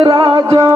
राजा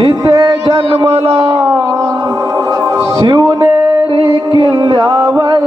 इथे जन्मला शिवनेरी किल्ल्यावर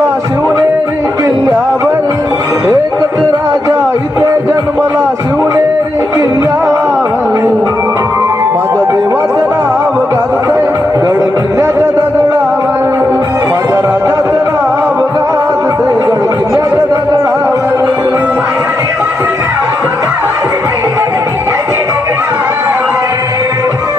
जन्मला शिवनेरी किल्ल्यावर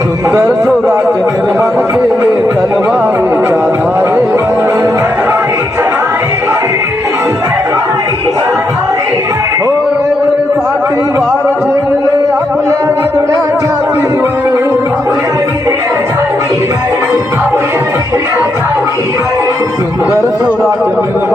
सुंदर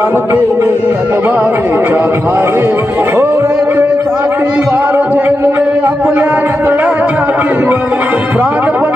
કાન દેને તલવારે ચાધારે હો રે તે સાટી વાર જેલને આપણા તળા ચાટી પ્રાણ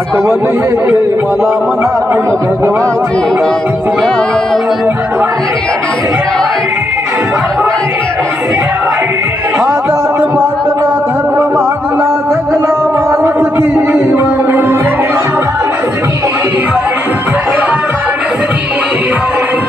आठवण येते मला मनातून दिसल्यावर. हा जात पातना धर्म मानला जगला माणूस जीवन।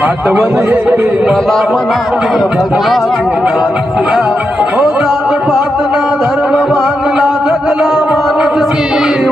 आठवण येते मला मनातून भगवाची हो जात पातना धर्म मानला जगला माणूस जीवन।